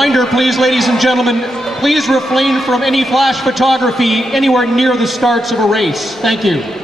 reminder, please, ladies and gentlemen, please refrain from any flash photography anywhere near the starts of a race. Thank you.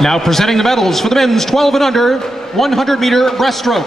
Now presenting the medals for the men's 12 and under 100 meter breaststroke.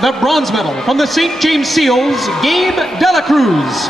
The bronze medal from the St. James Seals, Gabe Dela Cruz.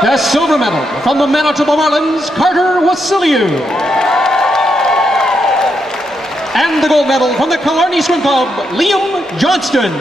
The silver medal from the Manitoba Marlins, Carter Wasiliu. And the gold medal from the Killarney Swim Club, Liam Johnston.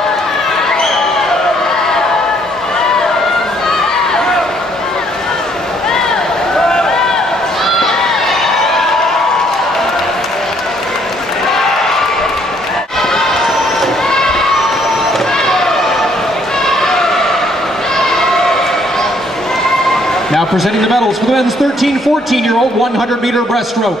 Now presenting the medals for the men's 13, 14 year old 100 meter breaststroke.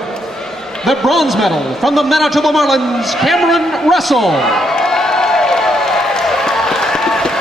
The bronze medal from the Manitoba Marlins, Cameron Russell.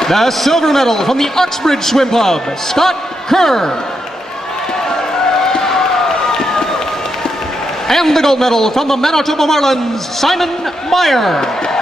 The silver medal from the Uxbridge Swim Club, Scott Kerr. And the gold medal from the Manitoba Marlins, Simon Meyer.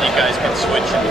You guys can switch in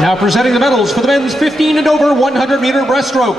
Now presenting the medals for the men's 15 and over 100 meter breaststroke.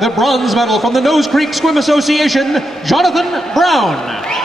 The bronze medal from the Nose Creek Swim Association, Jonathan Brown.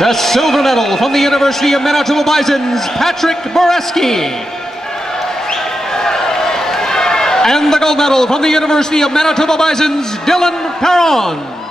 The silver medal from the University of Manitoba Bisons, Patrick Boreski. And the gold medal from the University of Manitoba Bisons, Dylan Perron.